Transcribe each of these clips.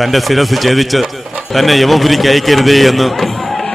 തന്റെ ശിരസ് ഛേദിച്ച് തന്നെ യമപുരിക്ക് അയക്കരുതേ എന്ന്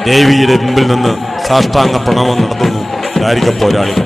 ദേവിയുടെ മുമ്പിൽ നിന്ന് സാഷ്ടാംഗ പ്രണവം നടത്തുന്നു ദാരിക പോരാളികൾ.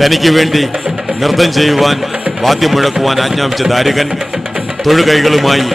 തനിക്ക് വേണ്ടി നൃത്തം ചെയ്യുവാൻ വാദ്യം മുഴക്കുവാൻ ആജ്ഞാപിച്ച ദാരികൻ തൊഴുകൈകളുമായി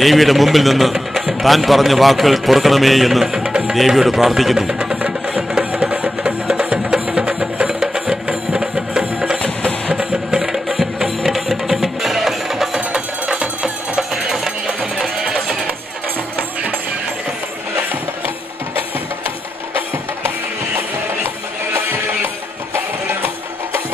ദേവിയുടെ മുമ്പിൽ നിന്ന് താൻ പറഞ്ഞ വാക്കുകൾ പൊറുക്കണമേ എന്ന് ദേവിയോട് പ്രാർത്ഥിക്കുന്നു.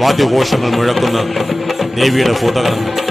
വാദ്യഘോഷങ്ങൾ മുഴക്കുന്ന ദേവിയുടെ ഭൂതഗണങ്ങൾ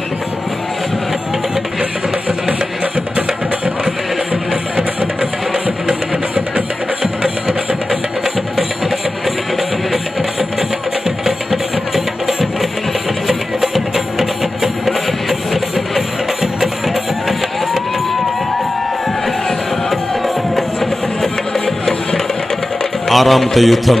ആറാമത്തെ യുദ്ധം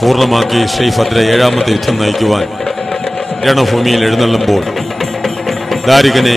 പൂർണമാക്കി ശ്രീഭദ്ര ഏഴാമത്തെ യുദ്ധം നയിക്കുവാൻ രണഭൂമിയിൽ എഴുന്നള്ളുമ്പോൾ ദാരികനെ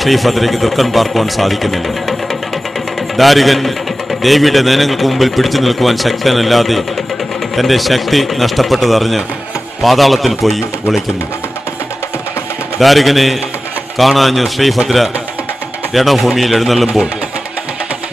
ശ്രീഭദ്രയ്ക്ക് തൃക്കൺ പാർക്കുവാൻ സാധിക്കുന്നില്ല. ദാരികൻ ദേവിയുടെ നയനങ്ങൾക്ക് മുമ്പിൽ പിടിച്ചു നിൽക്കുവാൻ ശക്തനല്ലാതെ തന്റെ ശക്തി നഷ്ടപ്പെട്ടതറിഞ്ഞ് പാതാളത്തിൽ പോയി വിളിക്കുന്നു. ദാരികനെ കാണാഞ്ഞ് ശ്രീഭദ്ര രണഭൂമിയിൽ എഴുന്നള്ളുമ്പോൾ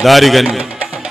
ദാരികൻ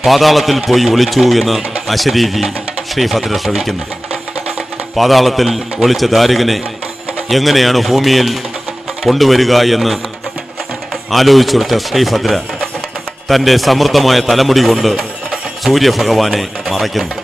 പാതാളത്തിൽ പോയി ഒളിച്ചു എന്ന് അശരീരി ശ്രീഭദ്ര ശ്രവിക്കുന്നു. പാതാളത്തിൽ ഒളിച്ച ദാരികനെ എങ്ങനെയാണ് ഭൂമിയിൽ കൊണ്ടുവരിക എന്ന് ആലോചിച്ചുറച്ച ശ്രീഭദ്ര തന്റെ സമൃദ്ധമായ തലമുടി കൊണ്ട് സൂര്യഭഗവാനെ മറയ്ക്കുന്നു.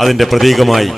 അതിന്റെ പ്രതീകമായി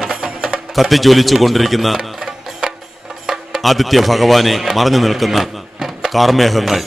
കത്തിജ്വലിച്ചു കൊണ്ടിരിക്കുന്ന ആദിത്യ ഭഗവാനെ മറഞ്ഞു നിൽക്കുന്ന കാർമേഹങ്ങൾ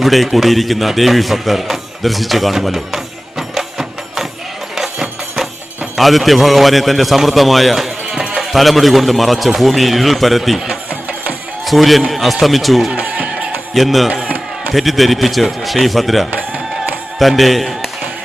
ഇവിടെ കൂടിയിരിക്കുന്ന ദേവി ഭക്തർ ദർശിച്ചു കാണുമല്ലോ. ആദിത്യ ഭഗവാനെ തന്റെ സമൃദ്ധമായ തലമുടി കൊണ്ട് മറച്ച് ഭൂമിയിൽ ഇരുൾ പരത്തി സൂര്യൻ അസ്തമിച്ചു എന്ന് തെറ്റിദ്ധരിപ്പിച്ച് ശ്രീഭദ്ര തന്റെ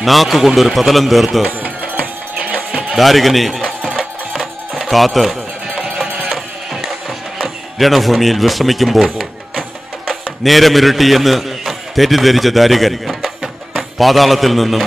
നാക്കുകൊണ്ടൊരു പ്രതലം തീർത്ത് ദാരികനെ കാത്ത് രണഭൂമിയിൽ വിശ്രമിക്കുമ്പോൾ നേരമിരട്ടി എന്ന് തെറ്റിദ്ധരിച്ച ദാരികൻ പാതാളത്തിൽ നിന്നും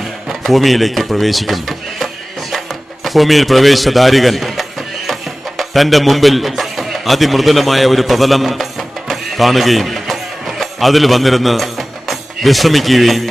ഭൂമിയിലേക്ക് പ്രവേശിക്കുന്നു. ഭൂമിയിൽ പ്രവേശിച്ച ദാരികൻ തന്റെ മുമ്പിൽ അതിമൃദുലമായ ഒരു പ്രതലം കാണുകയും അതിൽ വന്നിരുന്ന് വിശ്രമിക്കുകയും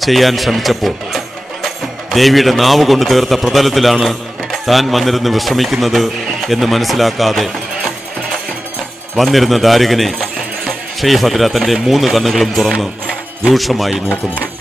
ചെയ്യാൻ ശ്രമിച്ചപ്പോൾ ദേവിയുടെ നാവ് കൊണ്ട് തീർത്ത പ്രതലത്തിലാണ് താൻ വന്നിരുന്ന് വിശ്രമിക്കുന്നത് എന്ന് മനസ്സിലാക്കാതെ വന്നിരുന്ന ദാരികനെ ശ്രീഭദ്ര തന്റെ മൂന്ന് കണ്ണുകളും തുറന്ന് രൂക്ഷമായി നോക്കുന്നു.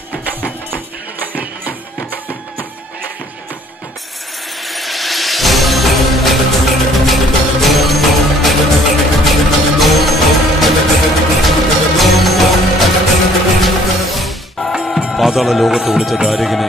പാതാള ലോകത്ത് വിളിച്ച ദാരികനെ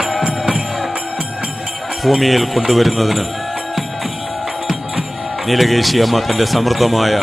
ഭൂമിയിൽ കൊണ്ടുവരുന്നതിന് നീലകേശി അമ്മ തന്റെ സമൃദ്ധമായ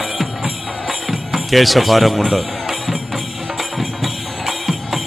കേശഭാരം കൊണ്ട്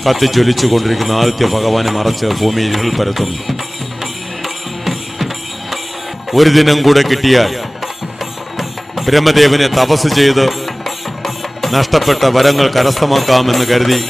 കത്തിച്ചൊലിച്ചു കൊണ്ടിരിക്കുന്ന ആദിത്യ ഭഗവാനെ മറച്ച് ഭൂമിയിൽ ഇരുൾ പരത്തുന്നു ഒരു ദിനം കൂടെ കിട്ടിയാൽ ബ്രഹ്മദേവനെ തപസ് ചെയ്ത് നഷ്ടപ്പെട്ട വരങ്ങൾ കരസ്ഥമാക്കാമെന്ന് കരുതി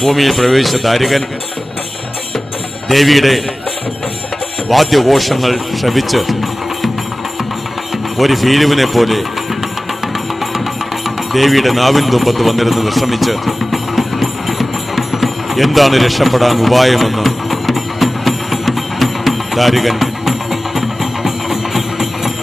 ഭൂമിയിൽ പ്രവേശിച്ച ദാരികൻ ദേവിയുടെ വാദ്യഘോഷങ്ങൾ ശ്രവിച്ച് ഒരു ഭീരുവിനെ പോലെ ദേവിയുടെ നാവിൻ തുമ്പത്ത് വന്നിരുന്ന് വിശ്രമിച്ച് എന്താണ് രക്ഷപ്പെടാൻ ഉപായമെന്ന് ദാരികൻ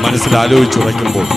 മനസ്സിൽ ആലോചിച്ചുറയ്ക്കുമ്പോൾ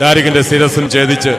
ദാരികന്റെ ശിരസും ഛേദിച്ച്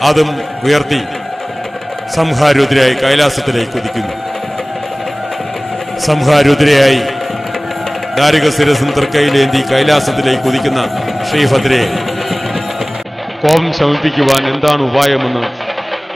അതും ഉയർത്തി സംഹാരുദ്രയായി കൈലാസത്തിലേക്ക് കുതിക്കുന്നു. സംഹാരുദ്രയായി ദാരിക ശിരസും തൃക്കൈയിലേന്തി കൈലാസത്തിലേക്ക് കുതിക്കുന്ന ശ്രീഭദ്രയെ കോപം ശമിപ്പിക്കുവാൻ എന്താണ് ഉപായമെന്ന്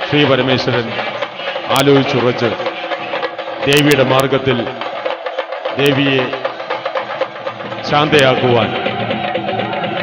ശ്രീ പരമേശ്വരൻ ആലോചിച്ചുറച്ച് ദേവിയുടെ മാർഗത്തിൽ ദേവിയെ ശാന്തയാക്കുവാൻ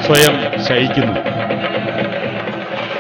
സ്വയം ശയിക്കുന്നു.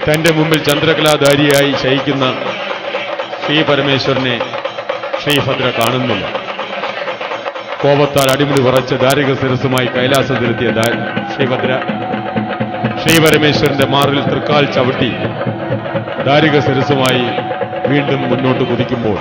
തന്റെ മുമ്പിൽ ചന്ദ്രകലാധാരിയായി ശയിക്കുന്ന ശ്രീ പരമേശ്വരനെ ശ്രീഭദ്ര കാണുന്നില്ല. കോപത്താൽ അടിമുടി പറച്ച് ദാരിക ശിരസുമായി കൈലാസത്തിലെത്തിയ ശ്രീഭദ്ര ശ്രീപരമേശ്വരന്റെ മാറിൽ തൃക്കാൽ ചവിട്ടി ദാരിക ശിരസുമായി വീണ്ടും മുന്നോട്ട് കുതിക്കുമ്പോൾ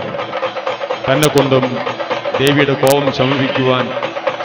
തന്നെ കൊണ്ടും ദേവിയുടെ കോപം ശമിപ്പിക്കുവാൻ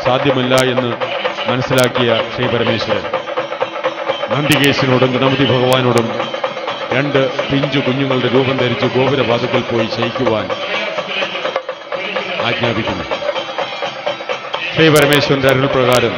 സാധ്യമല്ല എന്ന് മനസ്സിലാക്കിയ ശ്രീ നന്ദികേശനോടും ഗണപതി ഭഗവാനോടും രണ്ട് പിഞ്ചു കുഞ്ഞുങ്ങളുടെ രൂപം ധരിച്ച് ഗോപുരവാതുക്കൾ പോയി ശയിക്കുവാൻ ആജ്ഞാപിക്കുന്നു. ശ്രീ പരമേശ്വരന്റെ അരുൾ പ്രകാരം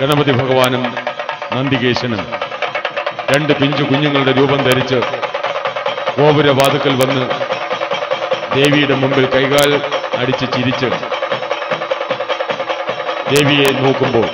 ഗണപതി ഭഗവാനും നന്ദികേശനും രണ്ട് പിഞ്ചു കുഞ്ഞുങ്ങളുടെ രൂപം ധരിച്ച് ഗോപുരവാതുക്കൽ വന്ന് ദേവിയുടെ മുമ്പിൽ കൈകാൽ അടിച്ച് ചിരിച്ച് ദേവിയെ നോക്കുമ്പോൾ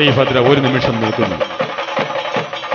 ശ്രീഭദ്ര ഒരു നിമിഷം നിൽക്കുന്നു.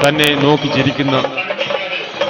തന്നെ നോക്കി ചിരിക്കുന്ന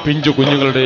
പിഞ്ചു കുഞ്ഞുങ്ങളുടെ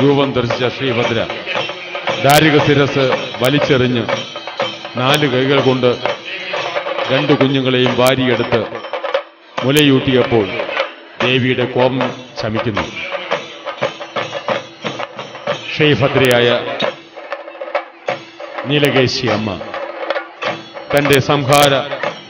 രൂപം ദർശിച്ച ശ്രീഭദ്ര ദാരിക ശിരസ് വലിച്ചെറിഞ്ഞ് നാല് കൈകൾ കൊണ്ട് രണ്ടു കുഞ്ഞുങ്ങളെയും വാരിയെടുത്ത് മുലയൂട്ടിയപ്പോൾ ദേവിയുടെ കോപം ശമിക്കുന്നു. ശ്രീഭദ്രയായ നീലകേശി അമ്മ തന്റെ സംഹാര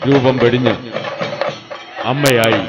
രൂപം വെടിഞ്ഞ് അമ്മയായി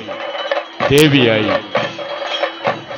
ദേവിയായി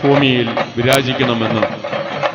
ഭൂമിയിൽ വിരാജിക്കണമെന്ന്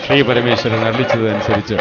ശ്രീ പരമേശ്വരൻ അറിയിച്ചതനുസരിച്ച്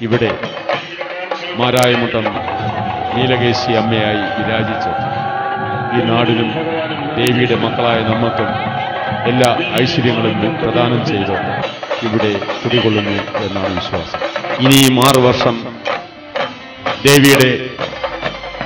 ഇവിടെ മാരായമുട്ടം നീലകേശി അമ്മയായി വിരാജിച്ച് ഈ നാടിനും ദേവിയുടെ മക്കളായ നമ്മക്കും എല്ലാ ഐശ്വര്യങ്ങളും പ്രദാനം ചെയ്ത് ഇവിടെ കുടികൊള്ളുന്നു എന്നാണ് വിശ്വാസം. ഇനിയും ആറു വർഷം ദേവിയുടെ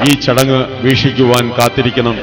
ഈ ചടങ്ങ് വീക്ഷിക്കുവാൻ കാത്തിരിക്കണം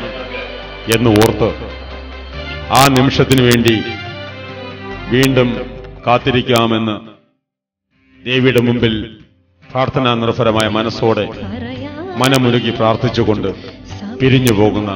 എന്ന് ഓർത്ത് ആ നിമിഷത്തിനു വേണ്ടി വീണ്ടും കാത്തിരിക്കാമെന്ന് ദേവിയുടെ മുമ്പിൽ പ്രാർത്ഥനാ നിർഭരമായ മനസ്സോടെ മനമുരുകി പ്രാർത്ഥിച്ചുകൊണ്ട് പിരിഞ്ഞു പോകുന്ന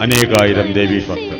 അനേകായിരം ദേവി ഭക്തർ.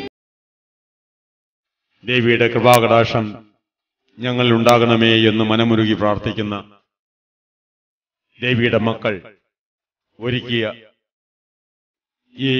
ദേവിയുടെ കൃപാകടാക്ഷം ഞങ്ങളിൽ ഉണ്ടാകണമേ എന്ന് മനമുരുകി പ്രാർത്ഥിക്കുന്ന ദേവിയുടെ മക്കൾ ഒരുക്കിയ ഈ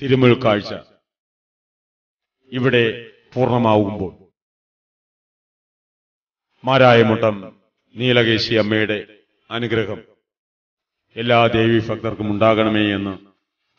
തിരുമുൽ കാഴ്ച ഇവിടെ പൂർണമാവുമ്പോൾ. മാരായമുട്ടം നീലകേശി അമ്മയുടെ അനുഗ്രഹം എല്ലാ ദേവി ഭക്തർക്കും ഉണ്ടാകണമേ എന്ന്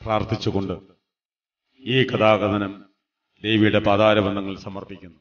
പ്രാർത്ഥിച്ചുകൊണ്ട് ഈ കഥാകഥനം ദേവിയുടെ പാതാരബന്ധങ്ങൾ സമർപ്പിക്കുന്നു.